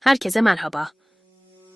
Herkese merhaba.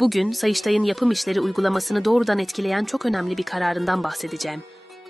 Bugün Sayıştay'ın yapım işleri uygulamasını doğrudan etkileyen çok önemli bir kararından bahsedeceğim.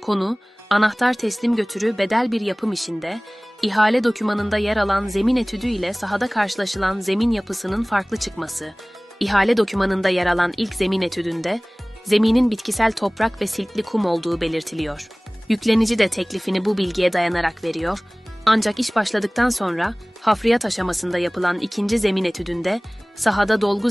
Konu, anahtar teslim götürü bedel bir yapım işinde, ihale dokümanında yer alan zemin etüdü ile sahada karşılaşılan zemin yapısının farklı çıkması. İhale dokümanında yer alan ilk zemin etüdünde, zeminin bitkisel toprak ve siltli kum olduğu belirtiliyor. Yüklenici de teklifini bu bilgiye dayanarak veriyor ancak iş başladıktan sonra hafriyat aşamasında yapılan ikinci zemin etüdünde sahada dolgu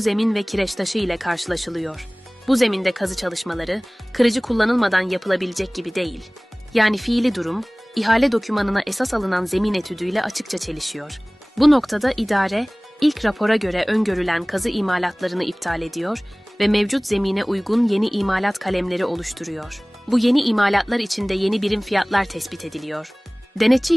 zemin ve kireç taşı ile karşılaşılıyor. Bu zeminde kazı çalışmaları kırıcı kullanılmadan yapılabilecek gibi değil. Yani fiili durum ihale dokümanına esas alınan zemin etüdüyle açıkça çelişiyor. Bu noktada idare ilk rapora göre öngörülen kazı imalatlarını iptal ediyor ve mevcut zemine uygun yeni imalat kalemleri oluşturuyor. Bu yeni imalatlar içinde yeni birim fiyatlar tespit ediliyor. Denetçi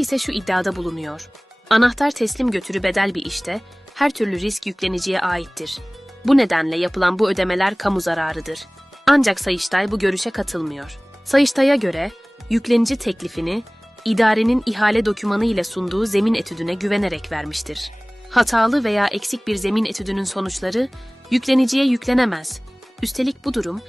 ise şu iddiada bulunuyor. Anahtar teslim götürü bedel bir işte her türlü risk yükleniciye aittir. Bu nedenle yapılan bu ödemeler kamu zararıdır. Ancak Sayıştay bu görüşe katılmıyor. Sayıştay'a göre yüklenici teklifini idarenin ihale dokümanı ile sunduğu zemin etüdüne güvenerek vermiştir. Hatalı veya eksik bir zemin etüdünün sonuçları yükleniciye yüklenemez. Üstelik bu durum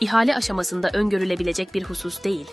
ihale aşamasında öngörülebilecek bir husus değil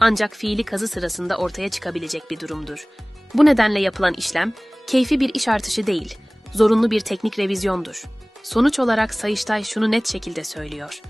ancak fiili kazı sırasında ortaya çıkabilecek bir durumdur. Bu nedenle yapılan işlem, keyfi bir iş artışı değil, zorunlu bir teknik revizyondur. Sonuç olarak Sayıştay şunu net şekilde söylüyor.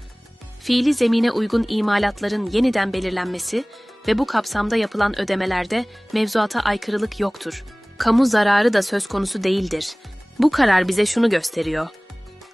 Fiili zemine uygun imalatların yeniden belirlenmesi ve bu kapsamda yapılan ödemelerde mevzuata aykırılık yoktur. Kamu zararı da söz konusu değildir. Bu karar bize şunu gösteriyor.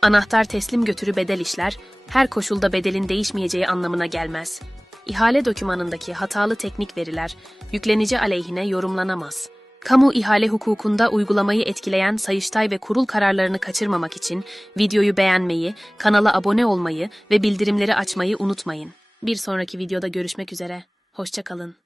Anahtar teslim götürü bedel işler, her koşulda bedelin değişmeyeceği anlamına gelmez. İhale dokümanındaki hatalı teknik veriler yüklenici aleyhine yorumlanamaz. Kamu ihale hukukunda uygulamayı etkileyen Sayıştay ve kurul kararlarını kaçırmamak için videoyu beğenmeyi, kanala abone olmayı ve bildirimleri açmayı unutmayın. Bir sonraki videoda görüşmek üzere. Hoşçakalın.